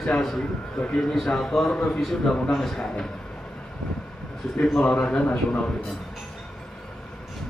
sebagai inisiator revisi Undang-Undang SKN Sistem Olahraga Nasional kita.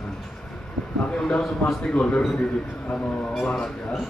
Nah, kami undang semua stakeholder pendidikan olahraga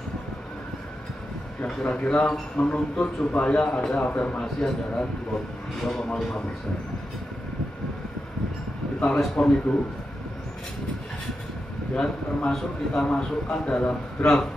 yang kira-kira menuntut supaya ada afirmasi anggaran 2,5 persen. Kita respon itu dan termasuk kita masukkan dalam draft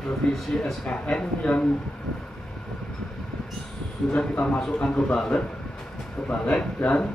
revisi SKN yang sudah kita masukkan ke balik, ke balik dan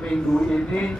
minggu ini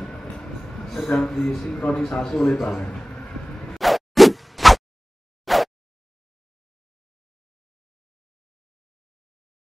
sedang disinkronisasi oleh balik.